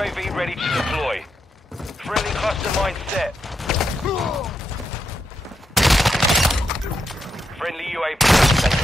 UAV ready to deploy. Friendly cluster mine set. Friendly UAV.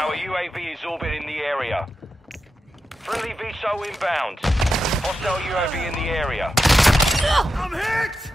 Our UAV is orbiting the area. Friendly VSO inbound. Hostile UAV in the area. I'm hit!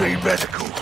Need medical.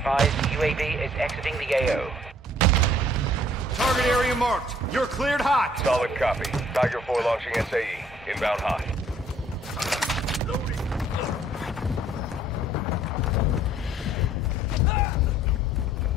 Be advised, UAV is exiting the AO. Target area marked. You're cleared hot. Solid copy. Tiger 4 launching SAE. Inbound hot.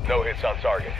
No hits on target.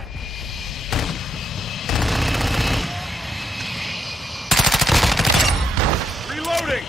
Reloading!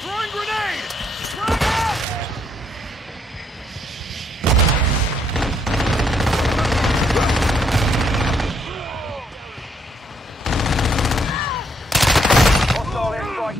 Throwing grenade!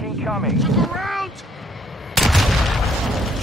Incoming. Around!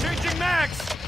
Changing max!